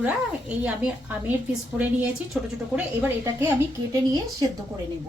পুরা এই আমি আমের পিস করে নিয়েছি ছোট ছোট করে। এবার এটাকে আমি কেটে নিয়ে সেদ্ধ করে নেব।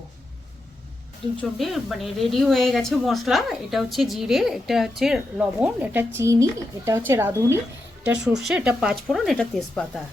চন্ডে মানে রেডি হয়ে গেছে মশলা। এটা হচ্ছে জিরে এটা হচ্ছে লবণ এটা চিনি এটা হচ্ছে রাঁধুনি এটা সর্ষে এটা পাঁচফোড়ন এটা তেজপাতা।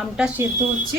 আমটা সেদ্ধ হচ্ছে।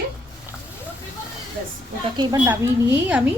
ব্যাস, ওটাকে এবার নামিয়ে নিয়েই আমি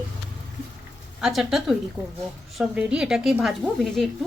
আচারটা তৈরি করব। সব রেডি এটাকে ভাজবো ভেজে একটু।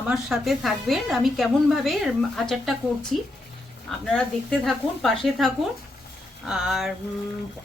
আমার সাথে থাকবেন। আমি কেমনভাবে আচারটা করছি আপনারা দেখতে থাকুন পাশে থাকুন। আর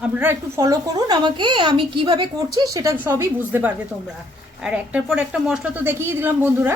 আপনারা একটু ফলো করুন আমাকে আমি কীভাবে করছি সেটা সবই বুঝতে পারবে তোমরা। আর একটার পর একটা মশলা তো দেখিয়ে দিলাম বন্ধুরা।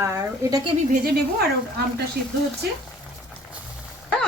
আর এটাকে আমি ভেজে নেব আর আমটা সিদ্ধ হচ্ছে।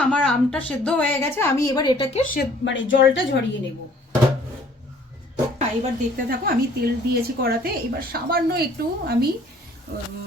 আমার আমটা সেদ্ধ হয়ে গেছে আমি এবার এটাকে মানে জলটা ঝরিয়ে নেব। হ্যাঁ, এবার দেখতে থাকো আমি তেল দিয়েছি কড়াতে। এবার সামান্য একটু আমি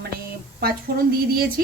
মানে পাঁচফোড়ন দিয়ে দিয়েছি।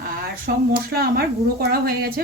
আর সব মশলা আমার গুঁড়ো করা হয়ে গেছে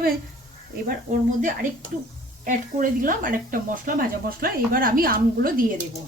এবার- ওর মধ্যে আরেকটু অ্যাড করে দিলাম আরেকটা মশলা, ভাজা মশলা, এবার আমি আমগুলো দিয়ে দেব।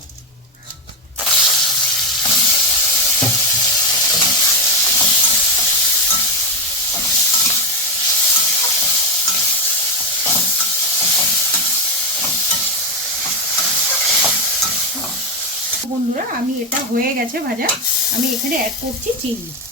বন্ধুরা, আমি এটা হয়ে গেছে ভাজা। আমি এখানে অ্যাড করছি চিনি।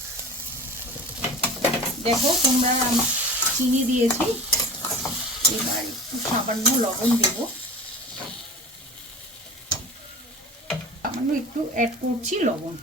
দেখো তোমরা চিনি দিয়েছি। এবার একটু সামান্য লবণ দেব। সামান্য একটু অ্যাড করছি লবণ।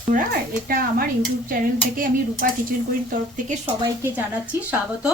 তোমরা এটা আমার ইউটিউব চ্যানেল থেকে আমি রূপা কিচেন কুইন তরফ থেকে সবাইকে জানাচ্ছি স্বাগত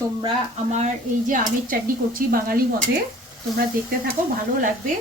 তোমরা আমার এই যে আমের চাটনি করছি বাঙালি মতে, তোমরা দেখতে থাকো, ভালো লাগবে।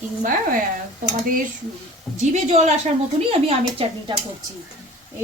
কিংবা তোমাদের জিভে জল আসার মতনই আমি আমের চাটনিটা করছি।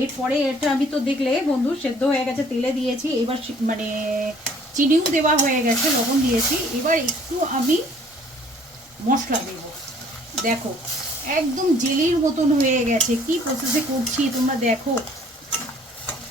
এরপরে এটা আমি তো দেখলে, বন্ধু, সেদ্ধ হয়ে গেছে, তেলে দিয়েছি, এবার মানে চিনিও দেওয়া হয়ে গেছে, লবণ দিয়েছি। এবার একটু আমি মশলা দেব। দেখো, একদম জেলির মতন হয়ে গেছে। কি প্রসেসে করছি তোমরা দেখো।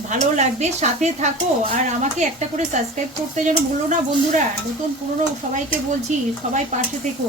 ভালো লাগবে, সাথে থাকো। আর আমাকে একটা করে সাবস্ক্রাইব করতে যেন ভুলো না, বন্ধুরা। নতুন পুরনো সবাইকে বলছি, সবাই পাশে থেকো।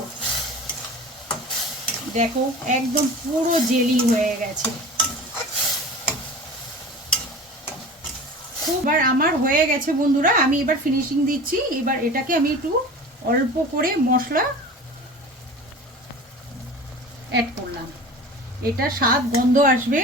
দেখো একদম পুরো জেলি হয়ে গেছে। খুব এবার আমার হয়ে গেছে বন্ধুরা আমি এবার ফিনিশিং দিচ্ছি। এবার এটাকে আমি একটু অল্প করে মশলা অ্যাড করলাম। এটা স্বাদ গন্ধ আসবে।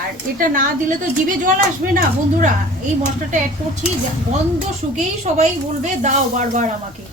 আর এটা না দিলে তো জিভে জল আসবে না বন্ধুরা। এই মশলাটা অ্যাড করছি গন্ধ শুকেই সবাই বলবে দাও বারবার আমাকে।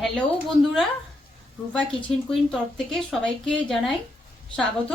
হ্যালো বন্ধুরা। রূপা কিচেন কুইন তরফ থেকে সবাইকে জানাই স্বাগত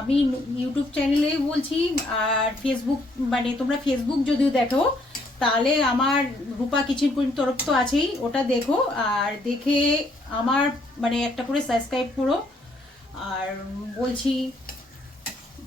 আমি ইউটিউব চ্যানেলে বলছি, আর ফেসবুক মানে তোমরা ফেসবুক যদিও দেখো, তাহলে আমার রূপা কিচেন কুইন তরফ তো আছেই, ওটা দেখো, আর দেখে আমার মানে একটা করে সাবস্ক্রাইব করো। আর বলছি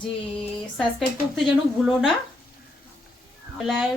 যে সাবস্ক্রাইব করতে যেন ভুলো না, বেলায়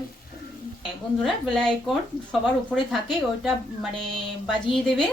বন্ধুরা বেলা আইকন সবার উপরে থাকে, ওইটা মানে বাজিয়ে দেবে।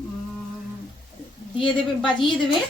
উম, দিয়ে দেবে বাজিয়ে দেবে।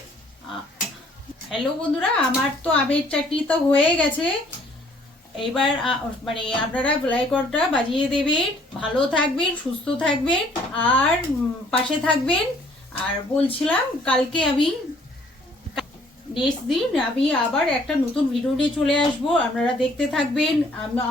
হ্যালো বন্ধুরা আমার তো আমের চাটনি তো হয়ে গেছে। এইবার মানে আপনারা লাইকনটা বাজিয়ে দেবেন। ভালো থাকবেন সুস্থ থাকবেন আর পাশে থাকবেন। আর বলছিলাম কালকে আমি নেক্সট দিন আমি আবার একটা নতুন ভিডিও নিয়ে চলে আসব। আপনারা দেখতে থাকবেন।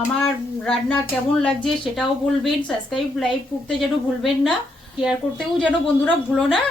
আমার রান্না কেমন লাগছে সেটাও বলবেন। সাবস্ক্রাইব লাইক করতে যেন ভুলবেন না। কেয়ার করতেও যেন বন্ধুরা ভুলো না।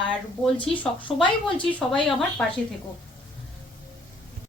আর বলছি, সব, সবাই বলছি, সবাই আমার পাশে থেকো।